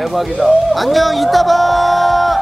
대박이다. 안녕 이따 봐.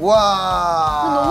와.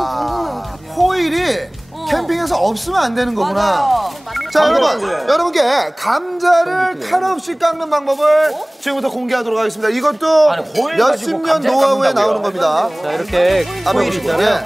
호일이 캠핑에서 없으면 안 되는 거구나. 자 여러분 여러분께 감자를 칼 없이 깎는 방법을 지금부터 공개하도록 하겠습니다. 이것도 몇십 년 노하우에? 나오는 겁니다. 자, 이렇게 호일 있잖아요. 예.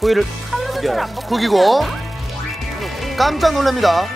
호일을 국이고 깜짝 놀랍니다.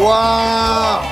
와.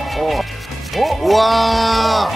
와.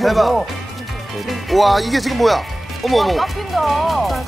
대박. 와 이게 지금 뭐야? 어머 어머. 깎인다.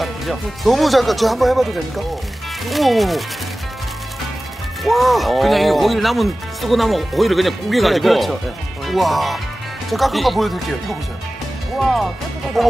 너무 잘 깎. 제가 한번 해봐도 됩니까? 어머 어머 어머. 그냥 이 오일 남은 쓰고 남은 오일을 그냥 구겨가지고. 그렇죠. 예. 와. 제가 깎은 거 보여드릴게요. 이거 보세요. 우와, 깨끗하다.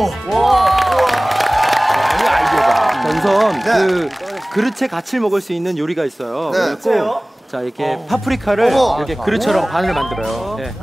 이 아이디어가. 자, 우선 네. 그 그릇에 같이 먹을 수 있는 요리가 있어요. 네. 그래서 자 이렇게 파프리카를 어머. 이렇게 그릇처럼 반을 만들어요. 네.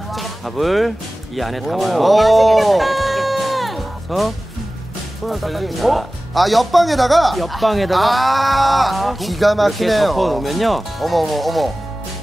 밥을 이 안에 담아요. 어. 그래서 아 옆방에다가. 옆방에다가 아 기가 이렇게 막히네요. 덮어 놓으면요. 어머 어머 어머.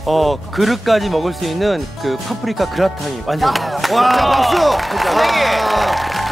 어 그릇까지 먹을 수 있는 그 파프리카 그라탕이 완성돼요. 와 박수.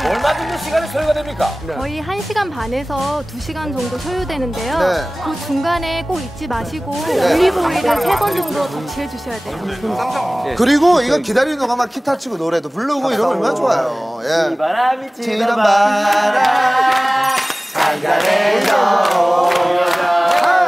얼마 정도 시간이 소요가 됩니까? 거의 1시간 반에서 2시간 정도 소요되는데요. 네. 그 중간에 꼭 잊지 마시고 올리브 오일을 3번 정도 섭취해 주셔야 돼요. 그리고 이거 기다리는 동안 막 기타 치고 노래도 부르고 이러면 얼마나 좋아요. 예. 바람이 지는 바람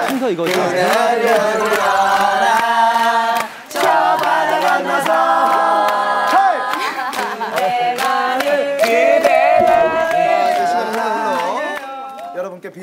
순서 이거죠.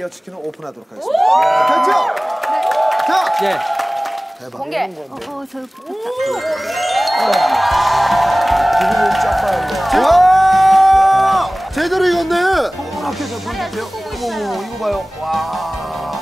비어 치킨을 오픈하도록 하겠습니다. 됐죠? 자, 예. 대박. 공개. 어, 어, 저 와! 제대로 익었네. 동그랗게 잘 보이세요? 어머, 이거 봐요. 와.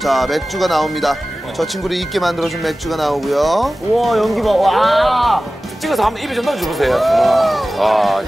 자, 맥주가 나옵니다. 저 친구를 잊게 만들어준 맥주가 나오고요. 우와 연기 봐. 와. 찍어서 한번 입에 좀 넣어주세요. 아, 와,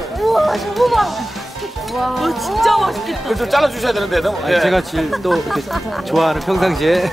진짜 맛있겠다. 그걸 좀 잘라 주셔야 되는데 너무. 아니, 예. 제가 제일 또 이렇게 좋아하는 평상시에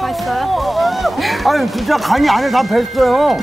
맛있어요? 아니 진짜 간이 안에 다 뱄어요.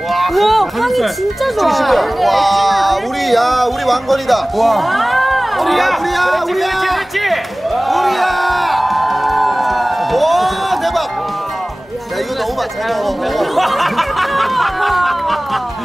우와, 향이 진짜 좋아요. 와, 우리, 야, 우리 왕건이다. 와. 우리야, 우리야, 그렇지, 우리야. 그렇지, 그렇지. 우리야! 와, 대박! 야, 이거 너무 맛있어.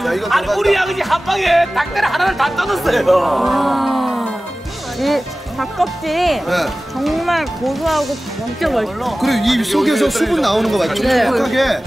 야, 이거 아니. 우리 양이 한 방에 닭다리 하나를 다 떠났어요. 이 닭껍질이 네. 정말 고소하고 진짜 맛있어. 그리고 이 속에서 수분 나오는 거 맞죠? 촉촉하게.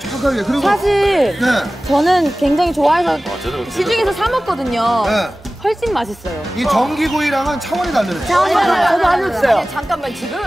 촉촉하게. 그리고. 사실 네. 저는 굉장히 좋아해서 저도 시중에서 사 먹거든요. 네. 훨씬 맛있어요. 이 전기구이랑은 차원이 다르네. 저도 안 했어요. 잠깐만 지금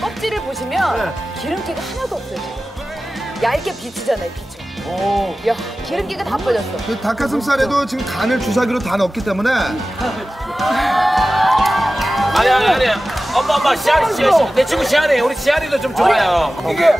껍질을 보시면 기름기가 하나도 없어요. 지금. 얇게 비치잖아요, 비 쳐. 야, 기름기가 다 빠졌어. 그 닭가슴살에도 지금 간을 주사기로 다 넣었기 때문에 아니, 아니, 아니. 엄마, 엄마, 시아리, 시아리. 내 친구 시아리. 우리 시아리도 좀 좋아요. 이게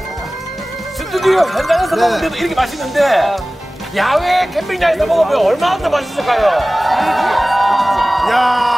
스튜디오 현장에서 네. 먹는데도 이렇게 맛있는데 야외 캠핑장에서 먹으면 얼마나 더 맛있을까요? 야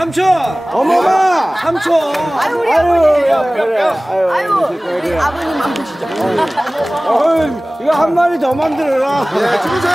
삼촌. 어머마 삼촌. 아유, 우리 아유 아버님. 그래. 아유, 아유, 우리 아버님. 어이, 이거 한 마리 더 만들어라. 네, 주무세요.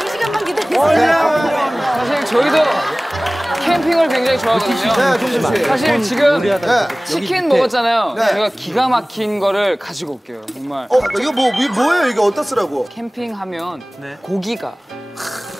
두 시간만 기다리세요. 사실 저희도 캠핑을 굉장히 좋아하거든요. 네. 사실 지금 네. 치킨 먹었잖아요. 네. 제가 기가 막힌 거를 가지고 올게요. 정말 어, 이거 뭐, 이게 뭐예요? 이게 어디다 쓰라고? 캠핑하면 고기가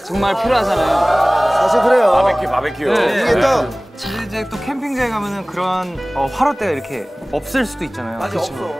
정말 필요하잖아요. 사실 그래요. 바베큐, 바베큐. 이게 또 이제 또 캠핑장에 가면은 그런 어, 화롯대가 이렇게 없을 수도 있잖아요.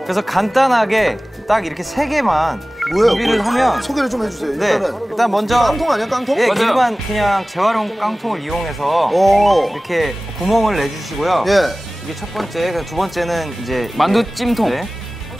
그래서 간단하게 딱 이렇게 세 개만 뭐예요? 준비를 뭐, 하면 소개를 좀 해주세요. 네 일단은 일단 먼저 깡통 아니야, 깡통? 예, 맞아요. 일반 그냥 재활용 깡통을 이용해서 오. 이렇게 구멍을 내주시고요. 예. 이게 첫 번째, 그두 번째는 이제 만두 이게- 찜통. 네.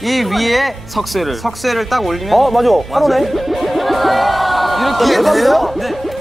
이 위에 석쇠를 석쇠를 딱 올리면 어 맞아. 화로네. 이게 돼요? 네.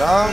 야,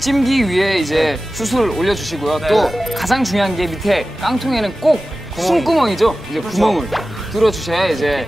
찜기 위에 이제 숯을 올려주시고요. 또 가장 중요한 게 밑에 깡통에는 꼭 숨구멍이죠. 이제 구멍을 뚫어주셔야 이제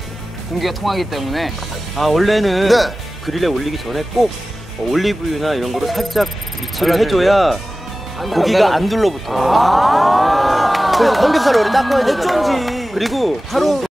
공기가 통하기 때문에 아 원래는 네. 그릴에 올리기 전에 꼭 어, 올리브유나 이런 거로 살짝 위치를 해줘야 고기가 안 둘러붙어요. 그래서 삼겹살 오래 닦아야 되잖아요. 그리고 하루